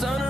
sun